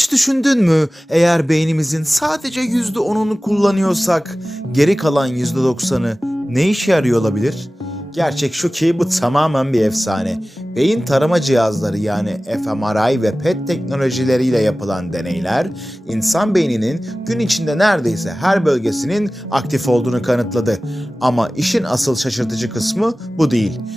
Hiç düşündün mü eğer beynimizin sadece %10'unu kullanıyorsak geri kalan %90'ı ne işe yarıyor olabilir? Gerçek şu ki bu tamamen bir efsane. Beyin tarama cihazları yani fMRI ve PET teknolojileriyle yapılan deneyler insan beyninin gün içinde neredeyse her bölgesinin aktif olduğunu kanıtladı. Ama işin asıl şaşırtıcı kısmı bu değil.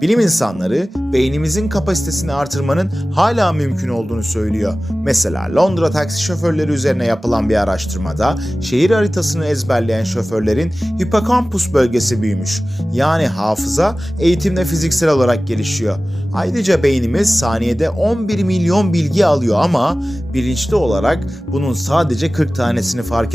Bilim insanları beynimizin kapasitesini artırmanın hala mümkün olduğunu söylüyor. Mesela Londra taksi şoförleri üzerine yapılan bir araştırmada şehir haritasını ezberleyen şoförlerin hipokampus bölgesi büyümüş. Yani hafıza eğitimle fiziksel olarak gelişiyor. Ayrıca beynimiz saniyede 11 milyon bilgi alıyor ama bilinçli olarak bunun sadece 40 tanesini fark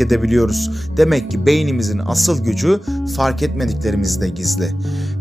edebiliyoruz. Demek ki beynimizin asıl gücü fark etmediklerimizde gizli.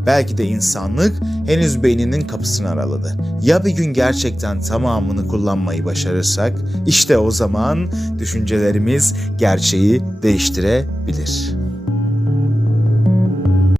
Belki de insanlık henüz beyninin kapısını araladı. Ya bir gün gerçekten tamamını kullanmayı başarırsak, işte o zaman düşüncelerimiz gerçeği değiştirebilir.